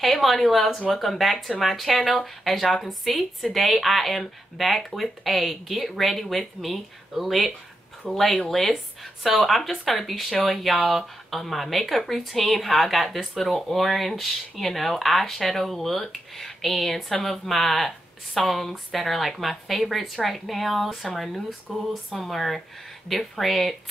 Hey Money Loves, welcome back to my channel. As y'all can see, today I am back with a Get Ready With Me lit playlist. So I'm just going to be showing y'all on my makeup routine, how I got this little orange, you know, eyeshadow look and some of my songs that are like my favorites right now. Some are new school, some are different.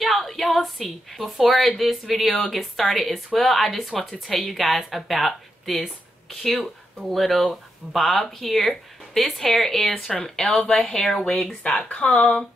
Y'all y'all see. Before this video gets started as well, I just want to tell you guys about this cute little bob here. This hair is from elvahairwigs.com.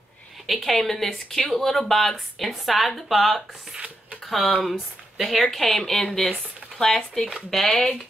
It came in this cute little box. Inside the box comes, the hair came in this plastic bag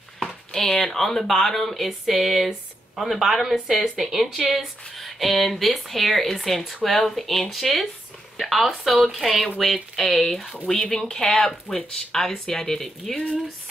and on the bottom it says, on the bottom it says the inches and this hair is in 12 inches. It also came with a weaving cap, which obviously I didn't use.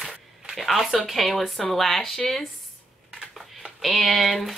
It also came with some lashes and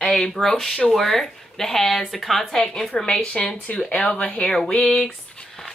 a brochure that has the contact information to Elva Hair Wigs.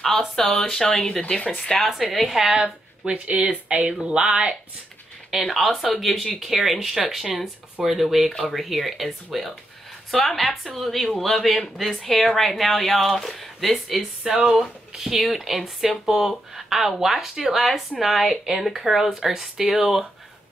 Also showing you the different styles that they have, which is a lot. And also gives you care instructions for the wig over here as well. So I'm absolutely loving this hair right now, y'all. This is so cute and simple. I washed it last night and the curls are still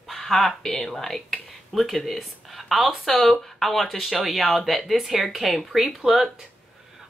popping. Like, look at this. Also, I want to show y'all that this hair came pre-plucked.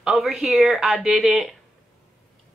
Over here, I didn't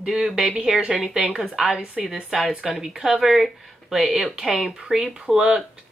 do baby hairs or anything because obviously this side is going to be covered. But it came pre-plucked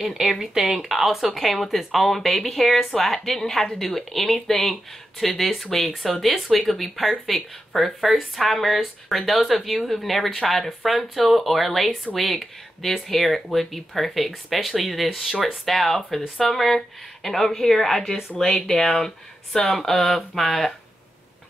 and everything also came with its own baby hair so I didn't have to do anything to this wig. So this wig will be perfect for first timers. For those of you who've never tried a frontal or a lace wig this hair would be perfect especially this short style for the summer. And over here I just laid down some of my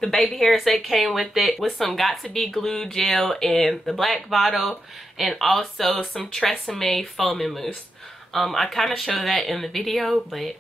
the baby hairs that came with it with some Got2b glue gel in the black bottle and also some Tresemme foaming mousse um, I kind of show that in the video, but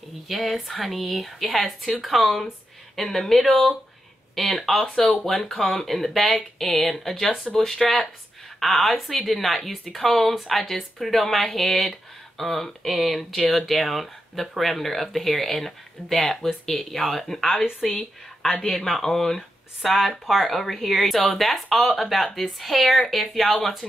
yes, honey. It has two combs in the middle and also one comb in the back and adjustable straps. I obviously did not use the combs. I just put it on my head um, and gelled down the perimeter of the hair and that was it, y'all. And obviously, I did my own side part over here. So that's all about this hair. If y'all want to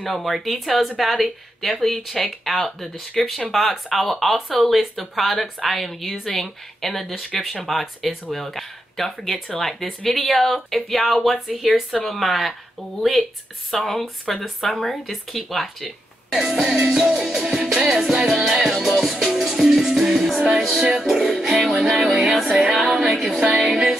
know more details about it definitely check out the description box. I will also list the products i am using in the description box as well don't forget to like this video. If y'all want to hear some of my lit songs for the summer just keep watching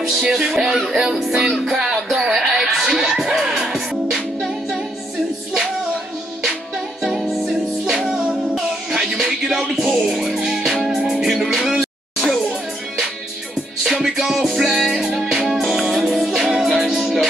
top shift. Have you ever seen the crowd going ape shit? How you make it on the porch? In the little shorts. Stomach all flat. Slow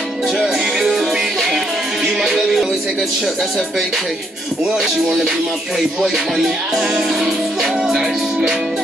You might let me always take a trip, that's a vacay. Well, she wanna be my playboy money. Nice slow.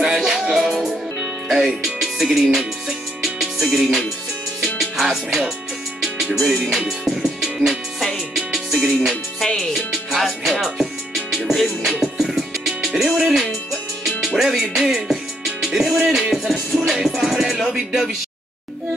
Nice slow. Hey, sick of these niggas. Sick of these niggas. Hire some help. Get rid of these niggas. Niggas. Hey. Sick of these niggas. Hey. Hire some help. Get rid of these niggas. It is what it is. Whatever you did, it is what it is. And it's too late for all that lovey-dovey shit.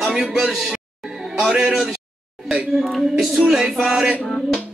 I'm your brother shit. All that other shit. Hey, it's too late for all that.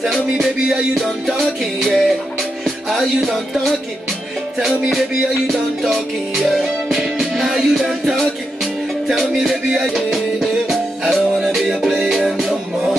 Tell me, baby, are you done talking? Yeah. Are you done talking? Tell me, baby, are you done talking? Yeah. Are you done talking? Tell me, baby, are you. Yeah. I don't wanna be a player no more.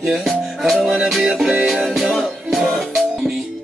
Yeah. I don't wanna be a player no more. Me,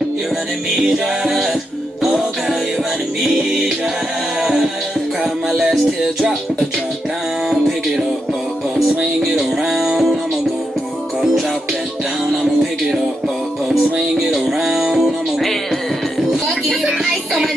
you're running me dry. Oh, girl, you're running me dry. Cry my last tear drop, drop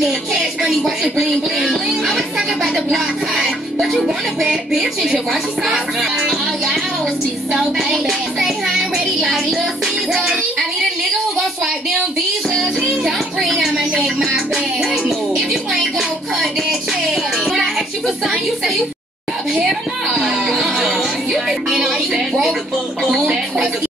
watch your bling bling bling. I was talking about the block high, but you want a bad bitch in Givenchy socks. All y'all hoes be so baby. Say hi and ready like Little Caesar. I need a nigga who gon' swipe them visas. Don't bring out my neck, my bag. If you ain't gon' cut that check. When I ask you for something, you say you up. Hell no. Uh-uh. You and all you broke, boom, crusty.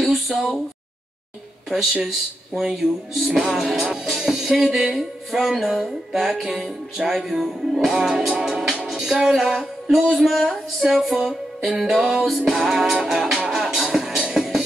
You so precious when you smile. Hit it from the back and drive you wild. Girl, I lose myself up in those eyes.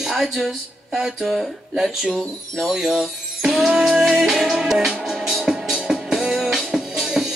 I just had to let you know you're mine.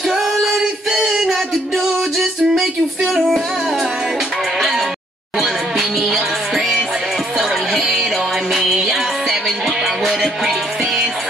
Girl, anything I could do just to make you feel alright. Wanna beat me up stress, so they hate on me. I'm a savage, walk around with a pretty face.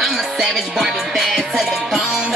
I'm a savage Barbie bad to the bone.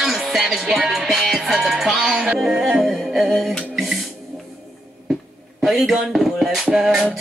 I'm a savage Barbie bad to the bone. Why you gonna do like that?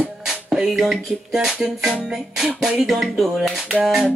Why you gonna keep that thing from me? Why you gonna do like that?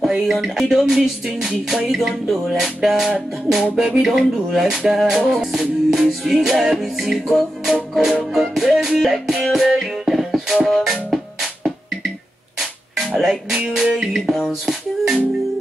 Why you gonna you don't be stingy? Why you gonna do like that? No, baby, don't do like that. Oh, sweet, sweet go, go, go, go, baby. Like the way you dance for me. I like the way you bounce for you.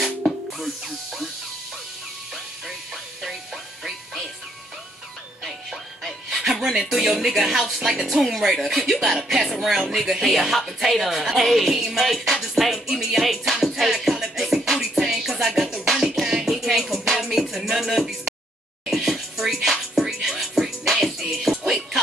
I'm running through your nigga house like the Tomb Raider. You gotta pass around, nigga. He a hot potato. Hey, Hey, man, I just let him eat me out time to time. Call it pussy booty tang, cause I got the runny kind. He can't compare me to none of these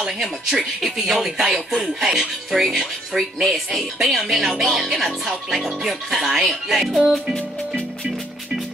calling him a trick if he only buy your food. Hey, freak, freak, nasty. Bam, and I walk and I talk like a pimp, cause I am. Trophy.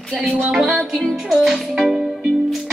Girl, you a walking trophy.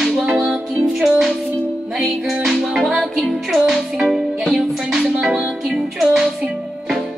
You a walking trophy. My girl, you a walking trophy. Yeah, your friends them a walking trophy.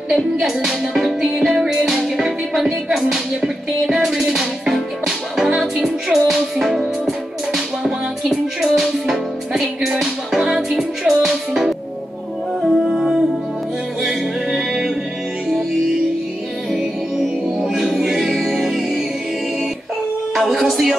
Them girls them a pretty in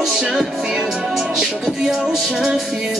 ocean you. Stroke up the ocean you.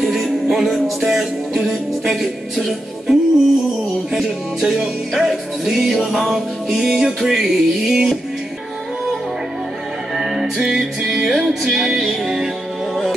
Did it on the stairs, did it back it to the ooh. Had to tell your ex to leave alone, he agreed. TTNT.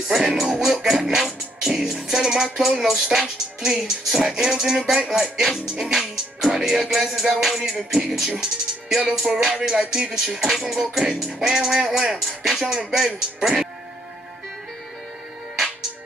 Brand new whip, got no keys. Tell them my clothes, no starch, please. So I M's in the bank, like yes, indeed. Cartier glasses, I won't even peek at you. Yellow Ferrari like Pikachu. This one go crazy. Wham, wham, wham. Bitch on the baby. Brand.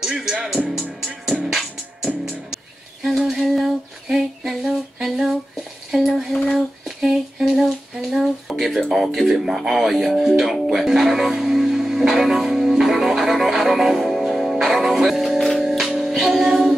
Weezy out Hello, hello, hey, hello, hello, hello, hello, hey, hello, hello. Give it all, give it my all, yeah. Don't wait. I don't know, I don't know, I don't know, I don't know, I don't know, I don't know. Hello.